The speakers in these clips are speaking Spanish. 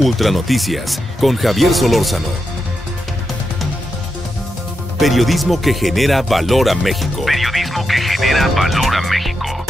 Ultranoticias con Javier Solórzano. Periodismo que genera valor a México. Periodismo que genera valor a México.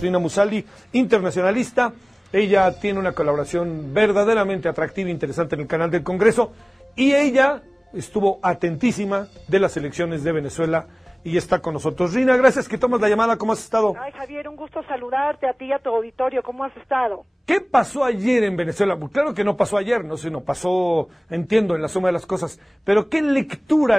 Rina Musaldi, internacionalista. Ella tiene una colaboración verdaderamente atractiva e interesante en el canal del Congreso y ella estuvo atentísima de las elecciones de Venezuela y está con nosotros. Rina, gracias que tomas la llamada. ¿Cómo has estado? Ay, Javier, un gusto saludarte a ti y a tu auditorio. ¿Cómo has estado? ¿Qué pasó ayer en Venezuela? Pues claro que no pasó ayer, no sé, no pasó, entiendo, en la suma de las cosas, pero ¿qué lectura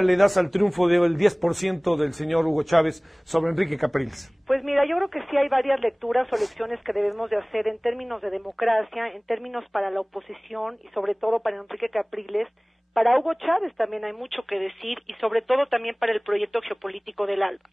le das al triunfo del 10% del señor Hugo Chávez sobre Enrique Capriles? Pues mira, yo creo que sí hay varias lecturas o lecciones que debemos de hacer en términos de democracia, en términos para la oposición y sobre todo para Enrique Capriles para Hugo Chávez también hay mucho que decir y sobre todo también para el proyecto geopolítico del ALBA.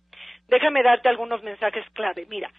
Déjame darte algunos mensajes clave. Mira,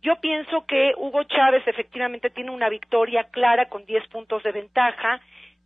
yo pienso que Hugo Chávez efectivamente tiene una victoria clara con 10 puntos de ventaja,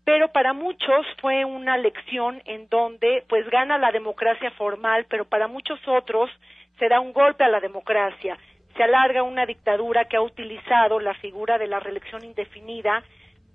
pero para muchos fue una lección en donde pues gana la democracia formal, pero para muchos otros se da un golpe a la democracia. Se alarga una dictadura que ha utilizado la figura de la reelección indefinida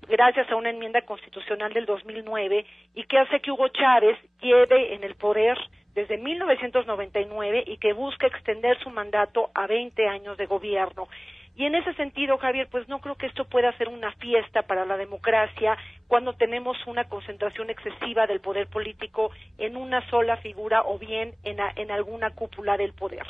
gracias a una enmienda constitucional del 2009 y que hace que Hugo Chávez lleve en el poder desde 1999 y que busca extender su mandato a 20 años de gobierno. Y en ese sentido, Javier, pues no creo que esto pueda ser una fiesta para la democracia cuando tenemos una concentración excesiva del poder político en una sola figura o bien en, en alguna cúpula del poder.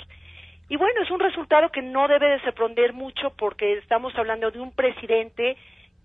Y bueno, es un resultado que no debe de sorprender mucho porque estamos hablando de un presidente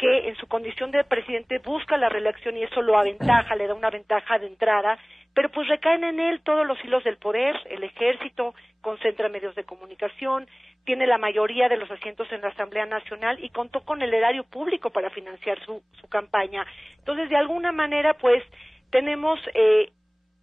que en su condición de presidente busca la reelección y eso lo aventaja, le da una ventaja de entrada, pero pues recaen en él todos los hilos del poder, el ejército concentra medios de comunicación, tiene la mayoría de los asientos en la Asamblea Nacional y contó con el erario público para financiar su, su campaña. Entonces, de alguna manera, pues tenemos eh,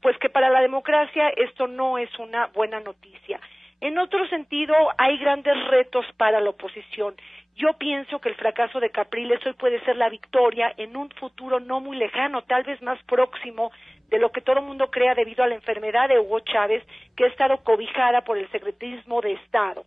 pues que para la democracia esto no es una buena noticia. En otro sentido, hay grandes retos para la oposición. Yo pienso que el fracaso de Capriles hoy puede ser la victoria en un futuro no muy lejano, tal vez más próximo de lo que todo el mundo crea debido a la enfermedad de Hugo Chávez, que ha estado cobijada por el secretismo de Estado.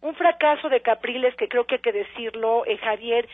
Un fracaso de Capriles que creo que hay que decirlo, eh, Javier,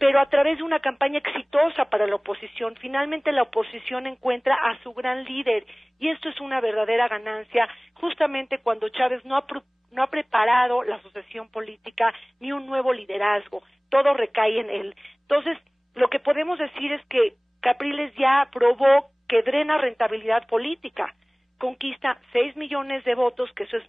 pero a través de una campaña exitosa para la oposición. Finalmente la oposición encuentra a su gran líder y esto es una verdadera ganancia justamente cuando Chávez no ha, no ha preparado la asociación política ni un nuevo liderazgo. Todo recae en él. Entonces, lo que podemos decir es que Capriles ya probó que drena rentabilidad política conquista seis millones de votos, que eso es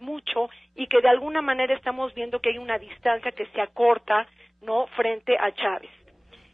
mucho, y que de alguna manera estamos viendo que hay una distancia que se acorta, ¿no?, frente a Chávez.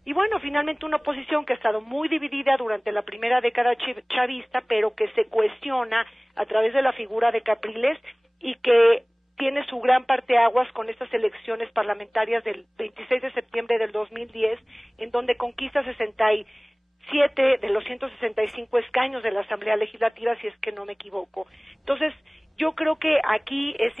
Y bueno, finalmente una oposición que ha estado muy dividida durante la primera década chavista, pero que se cuestiona a través de la figura de Capriles y que tiene su gran parte aguas con estas elecciones parlamentarias del 26 de septiembre del 2010, en donde conquista 67 de los 165 escaños de la Asamblea Legislativa, si es que no me equivoco. Entonces, yo creo que aquí es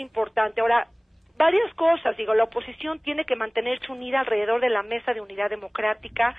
importante. Ahora, varias cosas. Digo, la oposición tiene que mantenerse unida alrededor de la mesa de unidad democrática,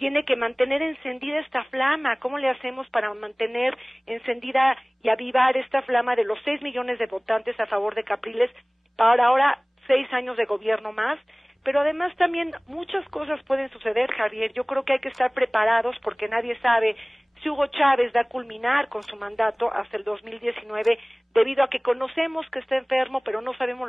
tiene que mantener encendida esta flama. ¿Cómo le hacemos para mantener encendida y avivar esta flama de los seis millones de votantes a favor de Capriles para ahora seis años de gobierno más? Pero además también muchas cosas pueden suceder, Javier. Yo creo que hay que estar preparados porque nadie sabe si Hugo Chávez da a culminar con su mandato hasta el 2019 debido a que conocemos que está enfermo, pero no sabemos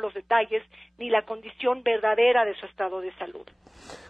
los detalles ni la condición verdadera de su estado de salud.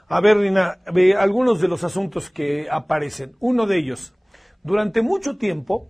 A ver, Rina, algunos de los asuntos que aparecen. Uno de ellos, durante mucho tiempo,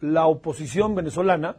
la oposición venezolana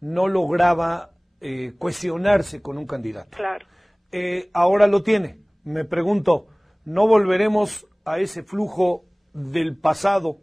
no lograba eh, cuestionarse con un candidato. Claro. Eh, ahora lo tiene. Me pregunto, ¿no volveremos a ese flujo del pasado?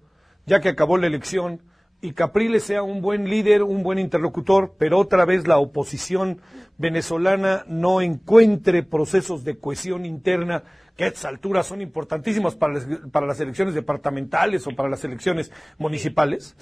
ya que acabó la elección, y Capriles sea un buen líder, un buen interlocutor, pero otra vez la oposición venezolana no encuentre procesos de cohesión interna que a estas alturas son importantísimos para las, para las elecciones departamentales o para las elecciones municipales?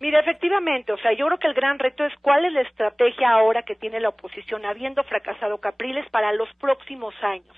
Mira, efectivamente, o sea, yo creo que el gran reto es cuál es la estrategia ahora que tiene la oposición, habiendo fracasado Capriles, para los próximos años.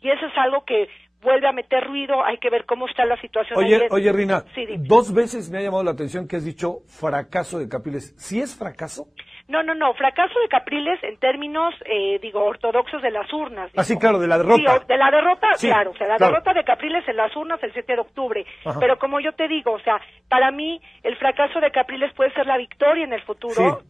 Y eso es algo que vuelve a meter ruido, hay que ver cómo está la situación. Oye, oye Rina, dos veces me ha llamado la atención que has dicho fracaso de Capriles. ¿Sí es fracaso? No, no, no, fracaso de Capriles en términos, eh, digo, ortodoxos de las urnas. Ah, sí, digo. claro, de la derrota. Sí, de la derrota, Sí, claro, o sea, la claro. derrota de Capriles en las urnas el 7 de octubre. Ajá. Pero como yo te digo, o sea, para mí el fracaso de Capriles puede ser la victoria en el futuro, Sí.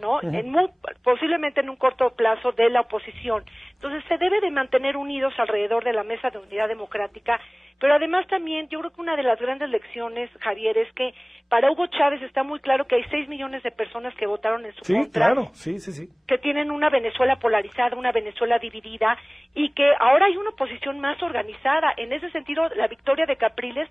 ¿no? En mu- posiblemente en un corto plazo de la oposición. Entonces se debe de mantener unidos alrededor de la mesa de unidad democrática, pero además también yo creo que una de las grandes lecciones, Javier, es que para Hugo Chávez está muy claro que hay 6 millones de personas que votaron en su Sí, contra claro, sí, sí, sí. que tienen una Venezuela polarizada, una Venezuela dividida y que ahora hay una oposición más organizada. En ese sentido, la victoria de Capriles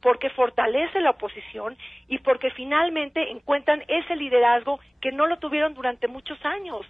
porque fortalece la oposición y porque finalmente encuentran ese liderazgo que no lo tuvieron durante muchos años.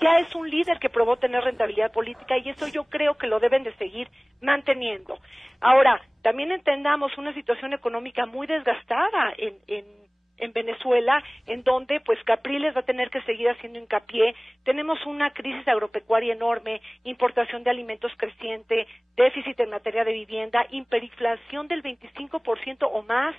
Ya es un líder que probó tener rentabilidad política y eso yo creo que lo deben de seguir manteniendo. Ahora, también entendamos una situación económica muy desgastada en, en en Venezuela, en donde pues Capriles va a tener que seguir haciendo hincapié. Tenemos una crisis agropecuaria enorme, importación de alimentos creciente, déficit en materia de vivienda, hiperinflación del 25% o más,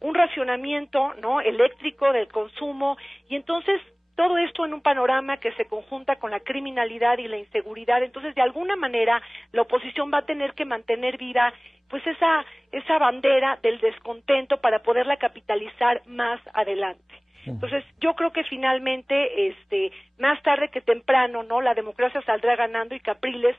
un racionamiento, ¿no? eléctrico del consumo y entonces todo esto en un panorama que se conjunta con la criminalidad y la inseguridad, entonces de alguna manera la oposición va a tener que mantener viva pues esa esa bandera del descontento para poderla capitalizar más adelante. Entonces, yo creo que finalmente este más tarde que temprano, ¿no? La democracia saldrá ganando y Capriles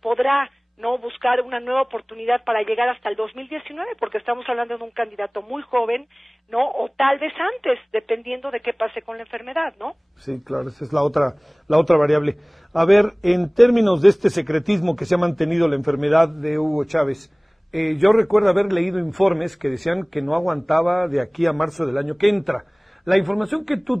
podrá no buscar una nueva oportunidad para llegar hasta el 2019 porque estamos hablando de un candidato muy joven no o tal vez antes dependiendo de qué pase con la enfermedad no Sí, claro, esa es la otra, la otra variable. A ver, en términos de este secretismo que se ha mantenido la enfermedad de Hugo Chávez, eh, yo recuerdo haber leído informes que decían que no aguantaba de aquí a marzo del año que entra. La información que tú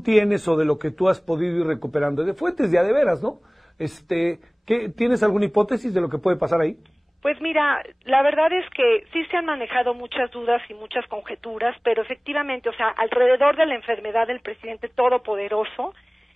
tienes o de lo que tú has podido ir recuperando, de fuentes de a de veras, ¿no? Este, ¿qué, ¿Tienes alguna hipótesis de lo que puede pasar ahí? Pues mira, la verdad es que sí se han manejado muchas dudas y muchas conjeturas, pero efectivamente, o sea, alrededor de la enfermedad del presidente todopoderoso,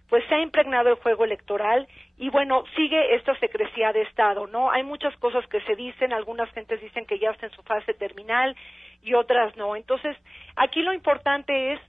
pues se ha impregnado el juego electoral y bueno, sigue esta secrecía de Estado, ¿no? Hay muchas cosas que se dicen, algunas gentes dicen que ya está en su fase terminal y otras no. Entonces, aquí lo importante es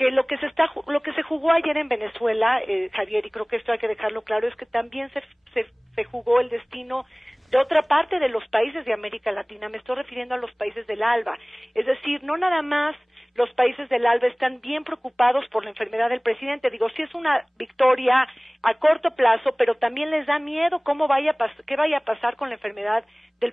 que lo que se está lo que se jugó ayer en Venezuela, eh, Javier, y creo que esto hay que dejarlo claro, es que también se, se, jugó el destino de otra parte de los países de América Latina. Me estoy refiriendo a los países del ALBA. Es decir, no nada más los países del ALBA están bien preocupados por la enfermedad del presidente. Digo, sí es una victoria a corto plazo, pero también les da miedo cómo vaya a qué vaya a pasar con la enfermedad del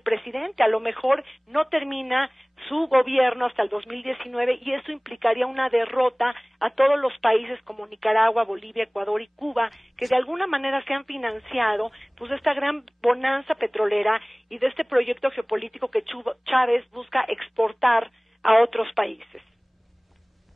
presidente. A lo mejor no termina su gobierno hasta el 2019 y eso implicaría una derrota a todos los países como Nicaragua, Bolivia, Ecuador y Cuba, que de alguna manera se han financiado pues esta gran bonanza petrolera y de este proyecto geopolítico que Chávez busca exportar a otros países.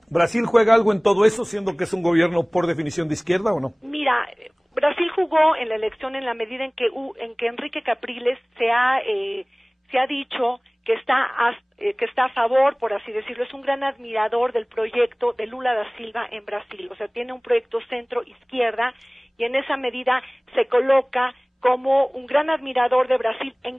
¿Brasil juega algo en todo eso, siendo que es un gobierno por definición de izquierda o no? Mira, Brasil jugó en la elección en la medida en que en que Enrique Capriles se ha eh, se ha dicho que está a, eh, que está a favor, por así decirlo, es un gran admirador del proyecto de Lula da Silva en Brasil, o sea, tiene un proyecto centro izquierda y en esa medida se coloca como un gran admirador de Brasil en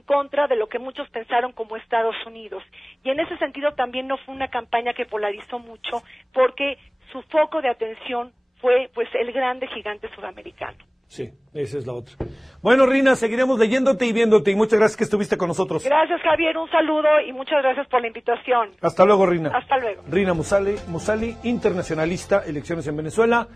contra de lo que muchos pensaron como Estados Unidos. Y en ese sentido también no fue una campaña que polarizó mucho porque su foco de atención fue pues el grande gigante sudamericano. Sí, esa es la otra. Bueno, Rina, seguiremos leyéndote y viéndote y muchas gracias que estuviste con nosotros. Gracias Javier, un saludo y muchas gracias por la invitación. Hasta luego, Rina. Hasta luego. Rina Musali, Musali, internacionalista, elecciones en Venezuela.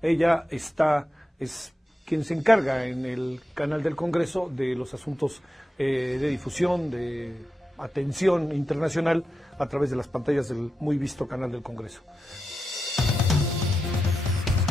Ella está, es quien se encarga en el canal del Congreso de los asuntos eh, de difusión, de atención internacional a través de las pantallas del muy visto canal del Congreso.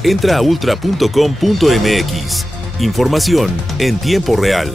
Entra a ultra.com.mx. Información en tiempo real.